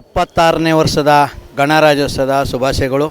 ಎಪ್ಪತ್ತಾರನೇ ವರ್ಷದ ಗಣರಾಜ್ಯೋತ್ಸವದ ಶುಭಾಶಯಗಳು.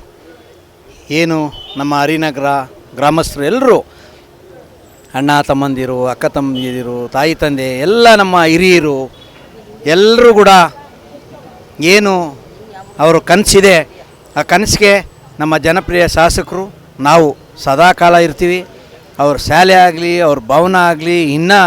ಏನು ನಮ್ಮ ಹರಿನಗರ ಗ್ರಾಮಸ್ಥರು ಎಲ್ಲರೂ ಅಣ್ಣ, ತಮ್ಮಂದಿರು, ಅಕ್ಕ, ತಮ್ಮಂದಿರು, ತಾಯಿ, ತಂದೆ, ಎಲ್ಲ ನಮ್ಮ ಹಿರಿಯರು ಎಲ್ಲರೂ ಕೂಡ ಏನು ಅವರು ಕನಸಿದೆ. ಆ ಕನಸಿಗೆ ನಮ್ಮ ಜನಪ್ರಿಯ ಶಾಸಕರು ನಾವು ಸದಾಕಾಲ ಇರ್ತೀವಿ. ಅವ್ರ ಶಾಲೆ ಆಗಲಿ, ಅವ್ರ ಭವನ ಆಗಲಿ, ಇನ್ನೂ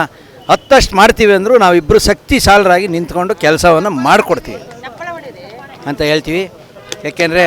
ಹತ್ತಷ್ಟು ಮಾಡ್ತೀವಿ ಅಂದರೂ ನಾವಿಬ್ಬರು ಶಕ್ತಿ ಸಾಲರಾಗಿ ನಿಂತ್ಕೊಂಡು ಕೆಲಸವನ್ನು ಮಾಡಿಕೊಡ್ತೀವಿ. ಅಂತ ಹೇಳ್ತೀವಿ. ಯಾಕೆಂದರೆ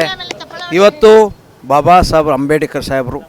ಇವತ್ತು ಬಾಬಾ ಸಾಹೇಬ್ ಅಂಬೇಡ್ಕರ್ ಸಾಹೇಬರು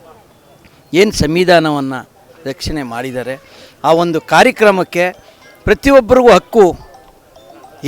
ಏನು ಸಂವಿಧಾನವನ್ನು ರಕ್ಷಣೆ ಮಾಡಿದ್ದಾರೆ, ಆ ಒಂದು ಕಾರ್ಯಕ್ರಮಕ್ಕೆ ಪ್ರತಿಯೊಬ್ಬರಿಗೂ ಹಕ್ಕು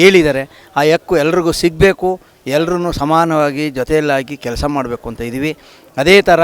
ಹೇಳಿದ್ದಾರೆ. ಆ ಹಕ್ಕು ಎಲ್ರಿಗೂ ಸಿಗಬೇಕು ಎಲ್ಲರೂ ಸಮಾನವಾಗಿ ಜೊತೆಯಲ್ಲಾಗಿ ಕೆಲಸ ಮಾಡಬೇಕು ಅಂತ ಇದ್ದೀವಿ. ಅದೇ ಥರ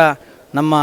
ನಮ್ಮ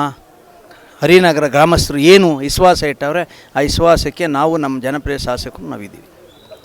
ಹರಿನಗರ ಗ್ರಾಮಸ್ಥರು ಏನು ವಿಶ್ವಾಸ ಇಟ್ಟವ್ರೆ, ಆ ವಿಶ್ವಾಸಕ್ಕೆ ನಾವು ನಮ್ಮ ಜನಪ್ರಿಯ ಶಾಸಕರು ನಾವಿದ್ದೀವಿ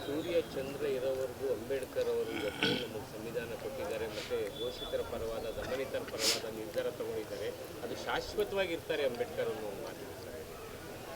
ಸೂರ್ಯ ಚಂದ್ರ ಇರೋವರೆಗೂ ಅಂಬೇಡ್ಕರ್ ಅವರು ಇವತ್ತು ನಮಗೆ ಸಂವಿಧಾನ ಕೊಟ್ಟಿದ್ದಾರೆ ಮತ್ತು ಘೋಷಿತರ ಪರವಾದ ದಮನಿತರ ಪರವಾದ ನಿರ್ಧಾರ ತಗೊಂಡಿದ್ದಾರೆ ಅದು ಶಾಶ್ವತವಾಗಿರ್ತಾರೆ ಅಂಬೇಡ್ಕರ್ ಮಾತಿದೆ ಸರ್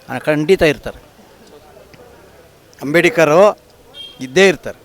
ಆ, ಖಂಡಿತ ಇರ್ತಾರೆ. ಅಂಬೇಡ್ಕರು ಇದ್ದೇ ಇರ್ತಾರೆ.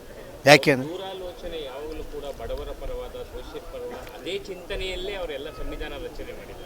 ಯಾಕೆಂದ್ರೆ ದೂರಾಲೋಚನೆ ಯಾವಾಗಲೂ ಕೂಡ ಬಡವರ ಪರವಾದ ಶೋಷಿತರ ಪರವಾದ ಅದೇ ಚಿಂತನೆಯಲ್ಲೇ ಅವರೆಲ್ಲ ಸಂವಿಧಾನ ರಚನೆ ಮಾಡಿದ್ದಾರೆ.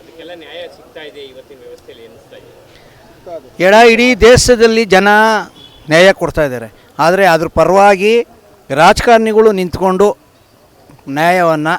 ಅದಕ್ಕೆಲ್ಲ ನ್ಯಾಯ ಸಿಗ್ತಾ ಇದೆ ಇವತ್ತಿನ ವ್ಯವಸ್ಥೆಯಲ್ಲಿ ಎನಿಸ್ತಾ ಇದೆ. ಎಡ ಇಡೀ ದೇಶದಲ್ಲಿ ಜನ ನ್ಯಾಯ ಕೊಡ್ತಾ ಇದ್ದಾರೆ. ಆದರೆ ಅದ್ರ ಪರವಾಗಿ ರಾಜಕಾರಣಿಗಳು ನಿಂತ್ಕೊಂಡು ನ್ಯಾಯವನ್ನು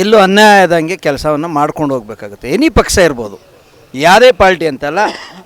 ಎಲ್ಲೂ ಅನ್ಯಾಯ ಆದಂಗೆ ಕೆಲಸವನ್ನು ಮಾಡ್ಕೊಂಡು ಹೋಗ್ಬೇಕಾಗುತ್ತೆ. ಎನಿ ಪಕ್ಷ ಇರ್ಬೋದು. ಯಾವುದೇ ಪಾರ್ಟಿ ಅಂತಲ್ಲ,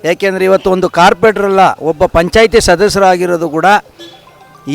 ಯಾಕೆಂದರೆ ಇವತ್ತು ಒಂದು ಕಾರ್ಪೊರೇಟ್ರಲ್ಲ ಒಬ್ಬ ಪಂಚಾಯಿತಿ ಸದಸ್ಯರಾಗಿರೋದು ಕೂಡ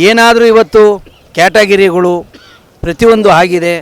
ಏನಾದರೂ ಇವತ್ತು ಕ್ಯಾಟಗಿರಿಗಳು ಪ್ರತಿಯೊಂದು ಆಗಿದೆ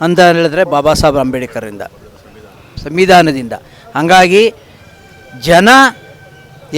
ಅಂತ ಹೇಳಿದ್ರೆ ಬಾಬಾ ಸಾಹೇಬ್ ಅಂಬೇಡ್ಕರಿಂದ, ಸಂವಿಧಾನದಿಂದ. ಹಾಗಾಗಿ ಜನ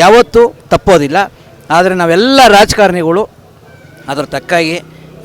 ಯಾವತ್ತೂ ತಪ್ಪೋದಿಲ್ಲ, ಆದರೆ ನಾವೆಲ್ಲ ರಾಜಕಾರಣಿಗಳು ಅದರ ತಕ್ಕಾಗಿ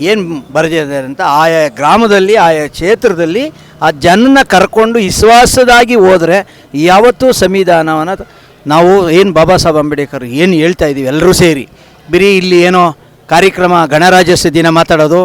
ಏನು ಬರೆದಿದ್ದಾರೆ ಅಂತ, ಆಯಾ ಗ್ರಾಮದಲ್ಲಿ, ಆಯಾ ಕ್ಷೇತ್ರದಲ್ಲಿ ಆ ಜನನ ಕರ್ಕೊಂಡು ವಿಶ್ವಾಸದಾಗಿ ಹೋದರೆ ಯಾವತ್ತೂ ಸಂವಿಧಾನವನ್ನು ನಾವು ಏನು ಬಾಬಾ ಸಾಹೇಬ್ ಅಂಬೇಡ್ಕರ್ ಏನು ಹೇಳ್ತಾ ಇದ್ದೀವಿ ಎಲ್ಲರೂ ಸೇರಿ. ಬರೀ ಇಲ್ಲಿ ಏನೋ ಕಾರ್ಯಕ್ರಮ, ಗಣರಾಜ್ಯೋತ್ಸವ ದಿನ ಮಾತಾಡೋದು,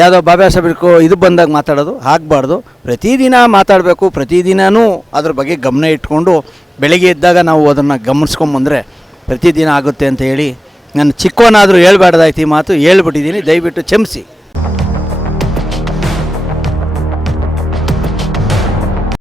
ಯಾವುದೋ ಬಾಬಾ ಸಾಹೇಬ್ರಿಗೂ ಇದು ಬಂದಾಗ ಮಾತಾಡೋದು, ಆಗಬಾರ್ದು. ಪ್ರತಿದಿನ ಮಾತಾಡಬೇಕು ಪ್ರತಿದಿನವೂ ಅದ್ರ ಬಗ್ಗೆ ಗಮನ ಇಟ್ಕೊಂಡು ಬೆಳಗ್ಗೆ ಇದ್ದಾಗ ನಾವು ಅದನ್ನು ಗಮನಿಸ್ಕೊಂಬಂದರೆ ಪ್ರತಿದಿನ ಆಗುತ್ತೆ ಅಂತ ಹೇಳಿ ನಾನು ಚಿಕ್ಕವನಾದರೂ ಹೇಳ್ಬಾರ್ದಾಯ್ತು ಈ ಮಾತು ಹೇಳ್ಬಿಟ್ಟಿದ್ದೀನಿ. ದಯವಿಟ್ಟು ಕ್ಷಮಿಸಿ.